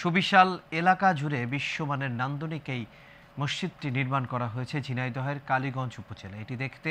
সুবিশাল এলাকা জুড়ে বিশ্বমানের নান্দনিক এই মসজিদটি নির্মাণ করা হয়েছে ঝিনাইদহের কালীগঞ্জ উপজেলা এটি দেখতে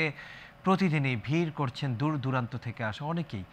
প্রতিদিনই ভিড় করছেন দূর দূরান্ত থেকে আসা অনেকেই।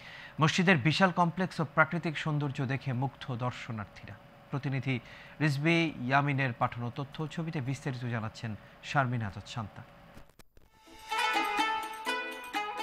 মসজিদের বিশাল কমপ্লেক্স ও প্রাকৃতিক সৌন্দর্য দেখে মুগ্ধ দর্শনার্থীরা। প্রতিনিধি রিজবি ইয়ামিনের পাঠানো তথ্য ছবিতে বিস্তারিত জানাচ্ছেন শারমিন আজাদ শান্তা।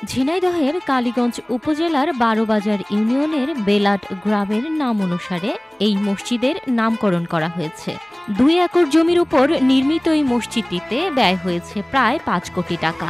ঝিনাইদহের কালীগঞ্জ উপজেলার বারোবাজার ইউনিয়নের বেলাট গ্রামের নাম অনুসারে এই মসজিদের নামকরণ করা হয়েছে। দুই একর জমির উপর নির্মিত এই মসজিদটিতে ব্যয় হয়েছে প্রায় পাঁচ কোটি টাকা।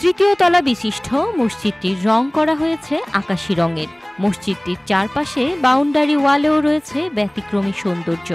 তৃতীয় তলা বিশিষ্ট মসজিদটির রং করা হয়েছে আকাশি রঙের। মসজিদটির চারপাশে বাউন্ডারি ওয়ালেও রয়েছে ব্যতিক্রমী সৌন্দর্য।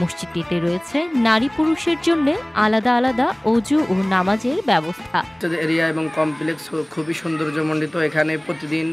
মসজিদটিতে রয়েছে নারী পুরুষের জন্য আলাদা আলাদা অজু ও নামাজের ব্যবস্থা। এরিয়া এবং কমপ্লেক্স খুবই সৌন্দর্যমণ্ডিত। এখানে প্রতিদিন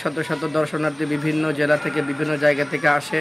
শত শত দর্শনার্থী বিভিন্ন জেলা থেকে বিভিন্ন জায়গা থেকে আসে।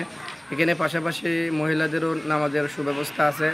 এখানে পাশাপাশি মহিলাদেরও নামাজের সুব্যবস্থা আছে।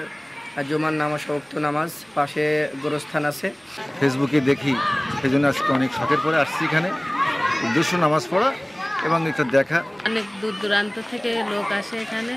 জুমার নামাজ উক্ত নামাজ পাশে গোরস্থান আছে। ফেসবুকে দেখি সেই জন্য আজকে অনেক শখের পরে আসছি এখানে। উদ্দেশ্য নামাজ পড়া এবং এটা দেখা। অনেক দূর দূরান্ত থেকে লোক আসে এখানে।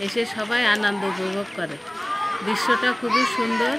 এসে সবাই আনন্দ উপভোগ করে। দৃশ্যটা খুবই সুন্দর।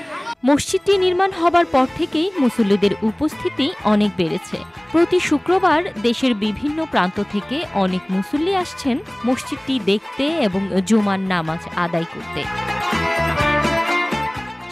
মসজিদটি নির্মাণ হবার পর থেকেই মুসল্লিদের উপস্থিতি অনেক বেড়েছে। প্রতি শুক্রবার দেশের বিভিন্ন প্রান্ত থেকে অনেক মুসল্লি আসছেন মসজিদটি দেখতে এবং জুমার নামাজ আদায় করতে।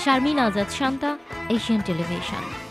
Sharmin Azad Shanta, Asian Television.